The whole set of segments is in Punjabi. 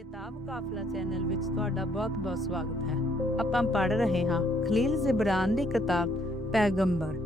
ਕਿਤਾਬ ਕਾਫਲਾ ਚੈਨਲ ਵਿੱਚ ਤੁਹਾਡਾ ਬਹੁਤ-ਬਹੁਤ ਸਵਾਗਤ ਹੈ। ਆਪਾਂ ਪੜ੍ਹ ਰਹੇ ਹਾਂ ਖਲੀਲ ਜ਼ਿਬਰਾਨ ਦੀ ਕਿਤਾਬ ਪੈਗੰਬਰ।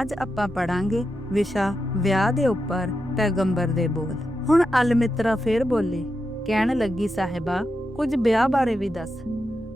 ਅੱਜ ਆਪਾਂ ਪੜਾਂਗੇ ਵਿਸ਼ਾ ਵਿਆਹ ਦੇ ਉੱਪਰ ਪੈਗੰਬਰ ਦੇ ਬੋਲ। ਹੁਣ ਅਲਮਿਤਰਾ ਫੇਰ ਬੋਲੀ, ਕਹਿਣ ਲੱਗੀ, ਸਾਹਿਬਾ, ਕੁਝ ਵਿਆਹ ਬਾਰੇ ਵੀ ਦੱਸ।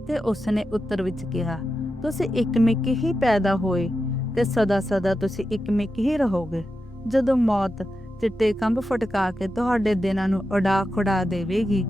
ਤੇ ਉਸਨੇ ਉੱਤਰ ਵਿੱਚ ਕਿਹਾ, ਤੁਸੀਂ ਇੱਕਮਿਕ ਹੀ ਪੈਦਾ ਹੋਏ ਤੇ ਸਦਾ ਸਦਾ ਤੁਸੀਂ ਇੱਕਮਿਕ ਹੀ ਰਹੋਗੇ। ਜਦੋਂ ਮੌਤ ਚਿੱਟੇ ਕੰਬ ਫਟਕਾ ਕੇ ਤੁਹਾਡੇ ਦਿਨਾਂ ਨੂੰ ਉਡਾ ਖੁੜਾ ਦੇਵੇਗੀ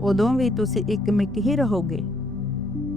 ਉਦੋਂ ਵੀ ਤੁਸੀਂ ਇੱਕ ਮਿੱਕ ਹੀ ਰਹੋਗੇ।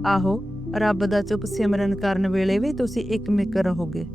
ਆਹੋ, ਰੱਬ ਦਾ ਚੁੱਪ ਸਿਮਰਨ ਕਰਨ ਵੇਲੇ ਵੀ ਤੁਸੀਂ ਇੱਕਮਿਕ ਰਹੋਗੇ।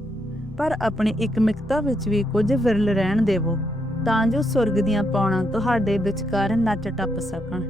ਪਰ ਆਪਣੀ ਇੱਕਮਿਕਤਾ ਵਿੱਚ ਵੀ ਕੁਝ ਵਿਰਲ ਰਹਿਣ ਦੇਵੋ, ਤਾਂ ਜੋ ਸੁਰਗ ਦੀਆਂ ਪੌਣਾਂ ਤੁਹਾਡੇ ਵਿਚਕਾਰ ਨੱਚ ਟੱਪ ਸਕਣ।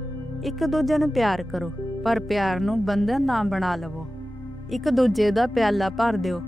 ਇੱਕ ਦੂਜੇ ਨੂੰ ਪਿਆਰ ਕਰੋ, ਪਰ ਪਿਆਰ ਨੂੰ ਬੰਧਨ ਨਾ ਬਣਾ ਲਵੋ। ਇੱਕ ਦੂਜੇ ਦਾ ਪਿਆਲਾ ਭਰ ਦਿਓ,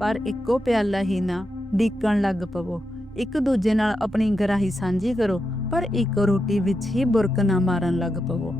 ਪਰ ਇੱਕੋ ਪਿਆਲਾ ਹੀ ਨਾ ਡੀਕਣ ਲੱਗ ਪਵੋ। ਇੱਕ ਦੂਜੇ ਨਾਲ ਆਪਣੀ ਗਰਾਹੀ ਸਾਂਝੀ ਕਰੋ, ਪਰ ਇੱਕ ਰੋਟੀ ਵਿੱਚ ਹੀ ਬੁਰਕ ਨਾ ਮਾਰਨ ਲੱਗ ਪਵੋ।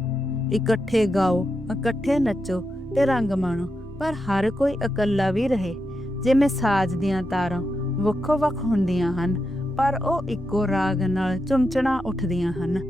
ਇਕੱਠੇ ਗਾਓ, ਇਕੱਠੇ ਨੱਚੋ ਤੇ ਰੰਗ ਮਾਣੋ, ਪਰ ਹਰ ਕੋਈ ਇਕੱਲਾ ਵੀ ਰਹੇ। ਜਿਵੇਂ ਸਾਜ਼ ਦੀਆਂ ਤਾਰਾਂ ਵੱਖੋ ਵੱਖ ਹੁੰਦੀਆਂ ਹਨ, ਪਰ ਉਹ ਇੱਕੋ ਰਾਗ ਨਾਲ ਚੁੰਚਣਾ ਉੱਠਦੀਆਂ ਹਨ।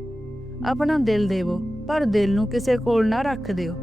ਆਪਣਾ ਦਿਲ ਦੇਵੋ, ਪਰ ਦਿਲ ਨੂੰ ਕਿਸੇ ਕੋਲ ਨਾ ਰੱਖ ਦਿਓ,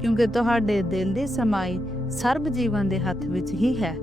ਕਿਉਂਕਿ ਤੁਹਾਡੇ ਦਿਲ ਦੀ ਸਮਾਈ ਸਰਬ ਜੀਵਨ ਦੇ ਹੱਥ ਵਿੱਚ ਹੀ ਹੈ।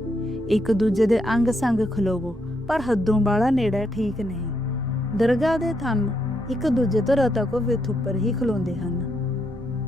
ਇੱਕ ਦੂਜੇ ਦੇ ਅੰਗ ਸੰਗ ਖਲੋਵੋ ਪਰ ਹੱਦੋਂ ਵਾਲਾ ਨੇੜਾ ਠੀਕ ਨਹੀਂ। ਦਰਗਾਹ ਦੇ ਥੰਮ ਇੱਕ ਦੂਜੇ ਤੋਂ ਰਤਾ ਕੋ ਵਿਥ ਉੱਪਰ ਹੀ ਖਲੋਂਦੇ ਹਨ।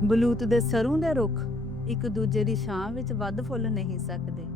ਬਲੂਤ ਦੇ ਸਰੋਂ ਦੇ ਰੁੱਖ ਇੱਕ ਦੂਜੇ ਦੀ ਛਾਂ ਵਿੱਚ ਵੱਧ ਫੁੱਲ ਨਹੀਂ ਸਕਦੇ।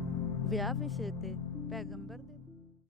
ਵਿਆਹ ਵਿਸ਼ੇ ਤੇ ਪੈਗੰਬਰ